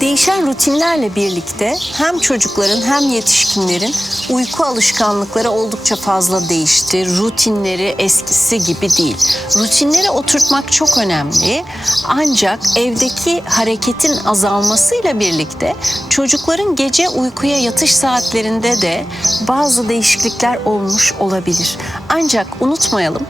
Değişen rutinlerle birlikte hem çocukların hem yetişkinlerin uyku alışkanlıkları oldukça fazla değişti. Rutinleri eskisi gibi değil. Rutinleri oturtmak çok önemli. Ancak evdeki hareketin azalmasıyla birlikte çocukların gece uykuya yatış saatlerinde de bazı değişiklikler olmuş olabilir. Ancak unutmayalım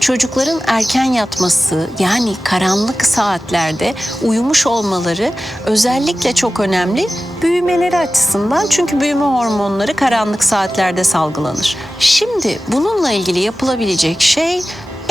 çocukların erken yatması yani karanlık saatlerde uyumuş olmaları özellikle çok önemli büyümeleri açısından çünkü büyüme hormonları karanlık saatlerde salgılanır. Şimdi bununla ilgili yapılabilecek şey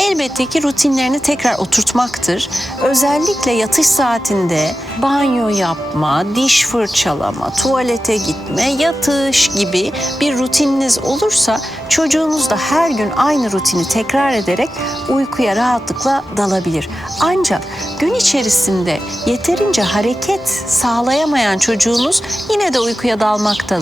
elbette ki rutinlerini tekrar oturtmaktır. Özellikle yatış saatinde banyo yapma, diş fırçalama, tuvalete gitme, yatış gibi bir rutininiz olursa çocuğunuz da her gün aynı rutini tekrar ederek uykuya rahatlıkla dalabilir. Ancak gün içerisinde yeterince hareket sağlayamayan çocuğunuz yine de uykuya dalmakta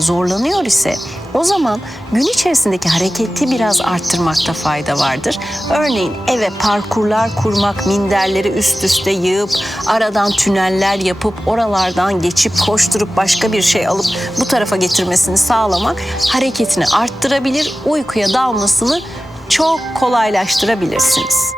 zorlanıyor ise o zaman gün içerisindeki hareketi biraz arttırmakta fayda vardır. Örneğin eve parkurlar kurmak, minderleri üst üste yığıp aradan tüneller yapıp oralardan geçip koşturup başka bir şey alıp bu tarafa getirmesini sağlamak hareketini arttırabilir, uykuya dalmasını çok kolaylaştırabilirsiniz.